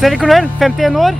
Seri Cornell, 51 år,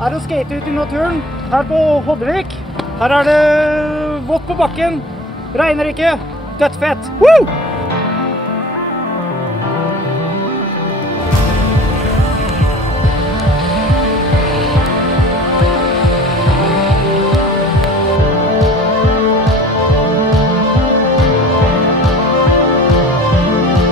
er å skate ut i naturen her på Hoddevik. Her er det vått på bakken, regner ikke, dødsfett. Woo!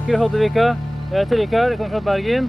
Vakre Hoddevika. Jeg heter Rikard, kommer fra Bergen.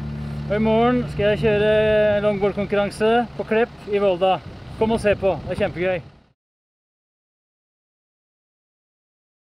Og i morgen skal jeg kjøre longboardkonkurranse på Klepp i Volda. Kom og se på, det er kjempegøy.